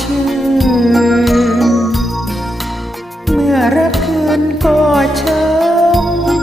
ชื่นเมื่อรักคืนก็ช้ำ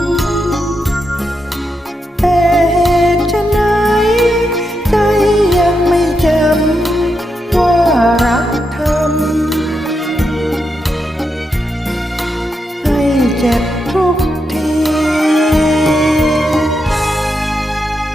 แต่เหตุไหนใจยังไม่จำว่ารักทำให้เจ็บทุกที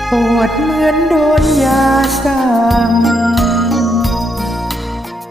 ปวดเหมือนโดนยาสั่ง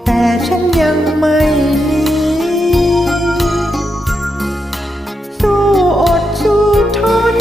แต่ฉันยังไม่หนีสู้อดสู้ทน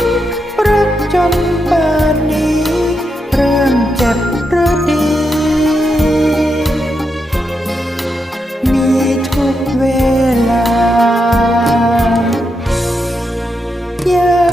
รักจนป่านนี้ เริ่มเจ็บหรือดี มีทุกเวลา อยาก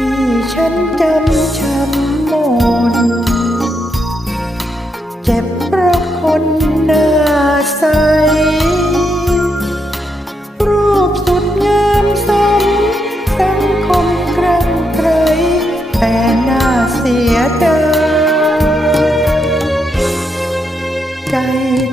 ที่ฉันจำช้ำหมดเจ็บเพราะคนหน้าใส รูปสุดงามสมสังคมครั้งไกรแต่น่าเสียดายใจ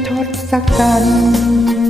ทศกัณฐ์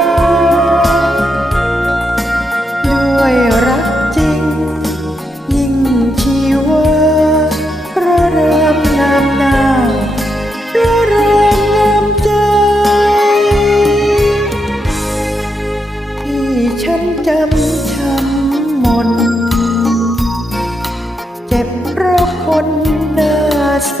ใส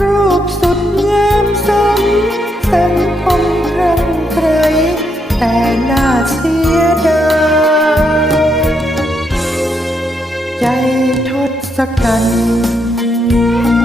รูปสุดงามสมสังคมครั้งใคร แต่น่าเสียดายใจทศกัณฐ์